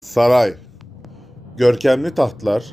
Saray. Görkemli tahtlar,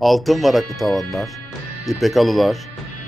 altın varaklı tavanlar, ipek halılar,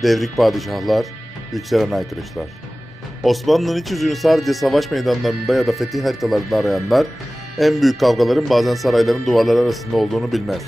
devrik padişahlar, yükselen aykırışlar. Osmanlı'nın iç yüzünü sadece savaş meydanlarında ya da fetih haritalarında arayanlar, en büyük kavgaların bazen sarayların duvarları arasında olduğunu bilmez.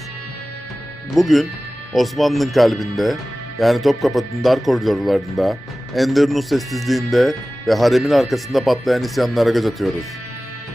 Bugün Osmanlı'nın kalbinde, yani Topkapı'nın dar koridorlarında, Enderun'un sessizliğinde ve haremin arkasında patlayan isyanlara göz atıyoruz.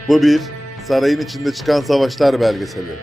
Bu bir sarayın içinde çıkan savaşlar belgeseli.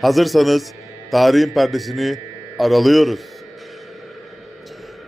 Hazırsanız tarihin perdesini aralıyoruz.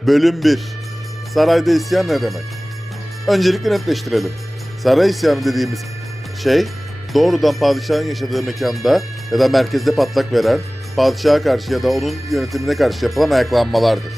Bölüm 1 Sarayda isyan ne demek? Öncelikle netleştirelim. Saray isyanı dediğimiz şey doğrudan padişahın yaşadığı mekanda ya da merkezde patlak veren padişaha karşı ya da onun yönetimine karşı yapılan ayaklanmalardır.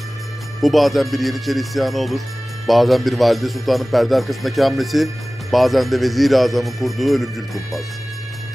Bu bazen bir Yeniçeri isyanı olur, bazen bir valide sultanın perde arkasındaki hamlesi, bazen de vezir-i azamın kurduğu ölümcül kumpas.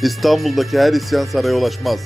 İstanbul'daki her isyan saraya ulaşmaz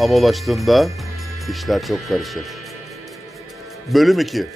ama ulaştığında işler çok karışır. Bölüm 2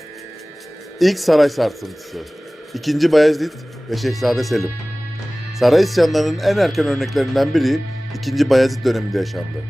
İlk saray sarsıntısı 2. Bayezid ve Şehzade Selim Saray isyanlarının en erken örneklerinden biri 2. Bayezid döneminde yaşandı.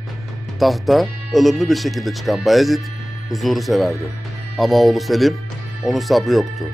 Tahta ılımlı bir şekilde çıkan Bayezid huzuru severdi. Ama oğlu Selim onun sabrı yoktu.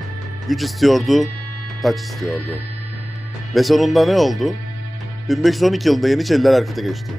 Güç istiyordu, taç istiyordu. Ve sonunda ne oldu? 1512 yılında Yeniçeriler harekete geçti.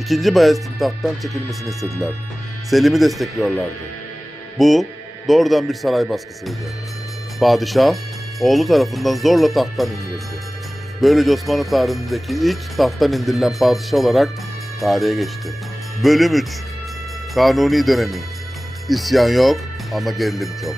İkinci Bayezid'in tahttan çekilmesini istediler. Selim'i destekliyorlardı. Bu doğrudan bir saray baskısıydı. Padişah oğlu tarafından zorla tahttan indirildi. Böylece Osmanlı tarihindeki ilk tahttan indirilen padişah olarak tarihe geçti. Bölüm 3 Kanuni dönemi İsyan yok ama gerilim çok.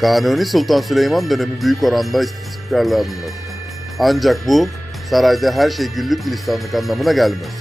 Kanuni Sultan Süleyman dönemi büyük oranda istikrarlı alınır. Ancak bu sarayda her şey güllük gülistanlık anlamına gelmez.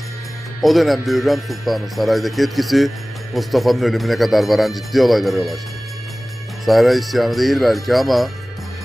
O dönemde Hürrem Sultan'ın saraydaki etkisi Mustafa'nın ölümüne kadar varan ciddi olaylara yol açtı. Saray isyanı değil belki ama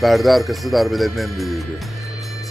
perde arkası darbelerin en büyüğüydü.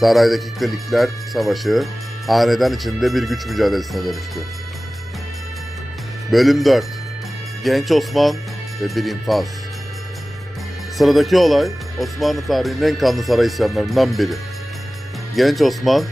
Saraydaki klikler savaşı hanedan içinde bir güç mücadelesine dönüştü. Bölüm 4 Genç Osman ve bir infaz Sıradaki olay Osmanlı tarihinin en kanlı saray isyanlarından biri. Genç Osman,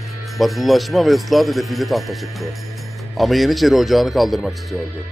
batılılaşma ve ıslahat hedefiyle tahta çıktı. Ama Yeniçeri ocağını kaldırmak istiyordu.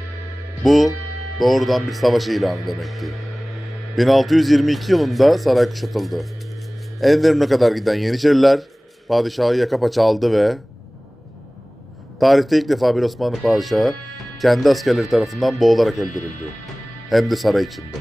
Bu doğrudan bir savaş ilanı demekti. 1622 yılında saray kuşatıldı. Enderun'a kadar giden Yeniçeriler padişahı yaka paça aldı ve tarihte ilk defa bir Osmanlı padişahı kendi askerleri tarafından boğularak öldürüldü. Hem de saray içinde.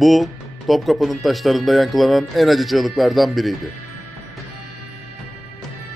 Bu Topkapı'nın taşlarında yankılanan en acı çığlıklardan biriydi.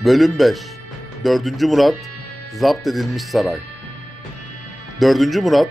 Bölüm 5 4. Murat Zapt edilmiş saray 4. Murat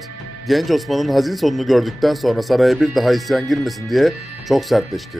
genç Osman'ın hazin sonunu gördükten sonra saraya bir daha isyan girmesin diye çok sertleşti.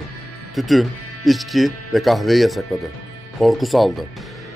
Tütün, içki ve kahveyi yasakladı. Korku saldı.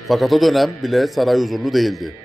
Fakat o dönem bile saray huzurlu değildi.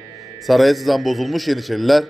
Saraya sızan bozulmuş Yeniçeriler,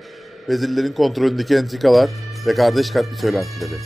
vezirlerin kontrolündeki entikalar ve kardeş katli söylentileri.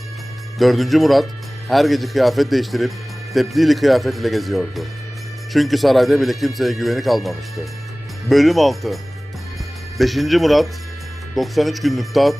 4. Murat her gece kıyafet değiştirip tebdili kıyafet ile geziyordu. Çünkü sarayda bile kimseye güveni kalmamıştı. Bölüm 6 5. Murat 93 günlük taht,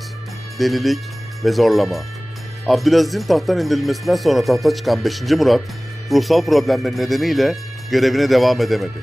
delilik ve zorlama. Abdülaziz'in tahttan indirilmesinden sonra tahta çıkan 5. Murat, ruhsal problemleri nedeniyle görevine devam edemedi.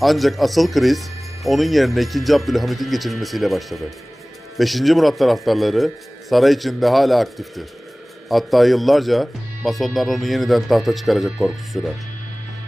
Ancak asıl kriz onun yerine 2. Abdülhamit'in geçirilmesiyle başladı. 5. Murat taraftarları saray içinde hala aktifti. Hatta yıllarca masonlar onu yeniden tahta çıkaracak korkusu sürer.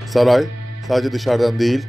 Saray sadece dışarıdan değil,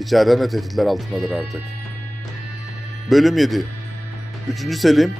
içeriden de tehditler altındadır artık. Bölüm 7 3. Selim,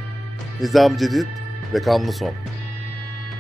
Nizam Cedid ve Kanlı Son.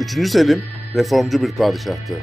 3. Selim, reformcu bir padişahtı.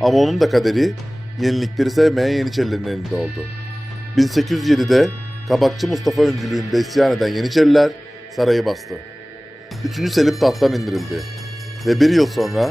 Ama onun da kaderi, yenilikleri sevmeyen Yeniçerilerin elinde oldu. 1807'de Kabakçı Mustafa öncülüğünde isyan eden Yeniçeriler sarayı bastı. 3. Selim tahttan indirildi. Ve bir yıl sonra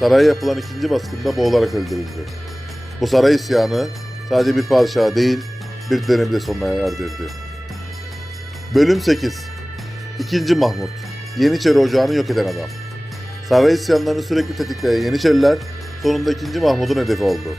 saraya yapılan ikinci baskında boğularak öldürüldü. Bu saray isyanı sadece bir padişahı değil, bir dönemi de sonuna erdirdi. Bölüm 8 İkinci Mahmut Yeniçeri Ocağı'nı yok eden adam. Saray isyanlarını sürekli tetikleyen Yeniçeriler sonunda 2. Mahmut'un hedefi oldu.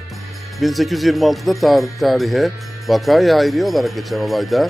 1826'da tar- tarihe Vakayı Hayriye olarak geçen olayda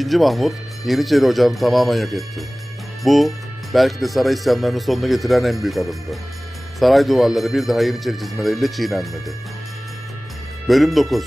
2. Mahmut Yeniçeri Ocağı'nı tamamen yok etti. Bu belki de saray isyanlarının sonuna getiren en büyük adımdı. Saray duvarları bir daha Yeniçeri çizmeleriyle çiğnenmedi. Bölüm 9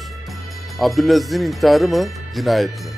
Abdülaziz'in intiharı mı, cinayet mi?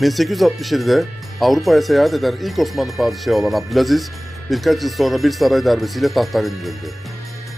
1867'de Avrupa'ya seyahat eden ilk Osmanlı padişahı olan Abdülaziz birkaç yıl sonra bir saray darbesiyle tahttan indirildi.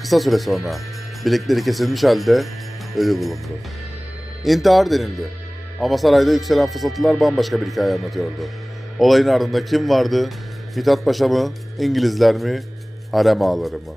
Kısa süre sonra bilekleri kesilmiş halde ölü bulundu. İntihar denildi. Ama sarayda yükselen fısıltılar bambaşka bir hikaye anlatıyordu. Olayın ardında kim vardı? Mithat Paşa mı? İngilizler mi? Harem ağaları mı?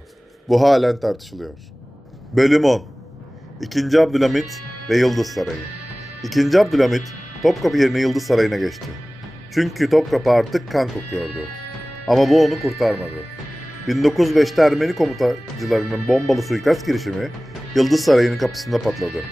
Bu halen tartışılıyor. Bölüm 10 İkinci Abdülhamit ve Yıldız Sarayı İkinci Abdülhamit Topkapı yerine Yıldız Sarayı'na geçti. Çünkü Topkapı artık kan kokuyordu. Ama bu onu kurtarmadı. 1905'te Ermeni komutacılarının bombalı suikast girişimi Yıldız Sarayı'nın kapısında patladı.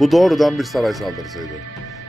Bu doğrudan bir saray saldırısıydı.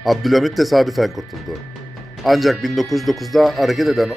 Abdülhamit tesadüfen kurtuldu. Ancak 1909'da hareket eden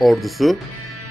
ordusu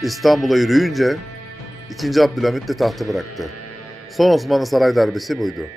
İstanbul'a yürüyünce 2. Abdülhamit de tahtı bıraktı. Son Osmanlı saray darbesi buydu.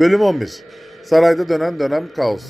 Bölüm 11 Sarayda dönen dönem kaos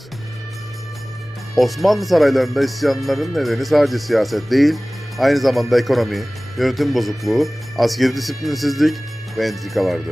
Osmanlı saraylarında isyanların nedeni sadece siyaset değil, aynı zamanda ekonomi, yönetim bozukluğu, askeri disiplinsizlik ve entrikalardı.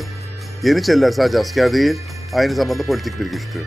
Yeniçeriler sadece asker değil, aynı zamanda politik bir güçtü.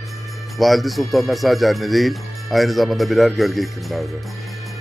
Valide sultanlar sadece anne değil, aynı zamanda birer gölge hükümdardı.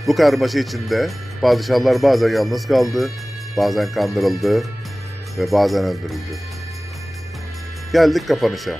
Bu karmaşa içinde padişahlar bazen yalnız kaldı, bazen kandırıldı ve bazen öldürüldü. Geldik kapanışa.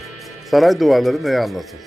Saray duvarları neyi anlatır?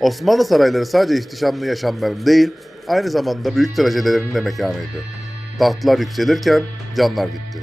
Osmanlı sarayları sadece ihtişamlı yaşamların değil, aynı zamanda büyük trajedilerin de mekanıydı. Tahtlar yükselirken canlar gitti.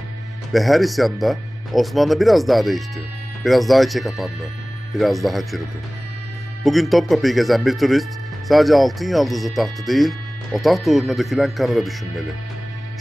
Ve her isyanda Osmanlı biraz daha değişti. Biraz daha içe kapandı. Biraz daha çürüdü. Bugün Topkapı'yı gezen bir turist sadece altın yaldızlı tahtı değil, o taht uğruna dökülen kanı da düşünmeli.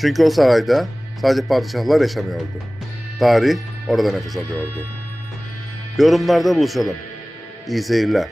Çünkü o sarayda sadece padişahlar yaşamıyordu. Tarih orada nefes alıyordu. Yorumlarda buluşalım. İyi seyirler.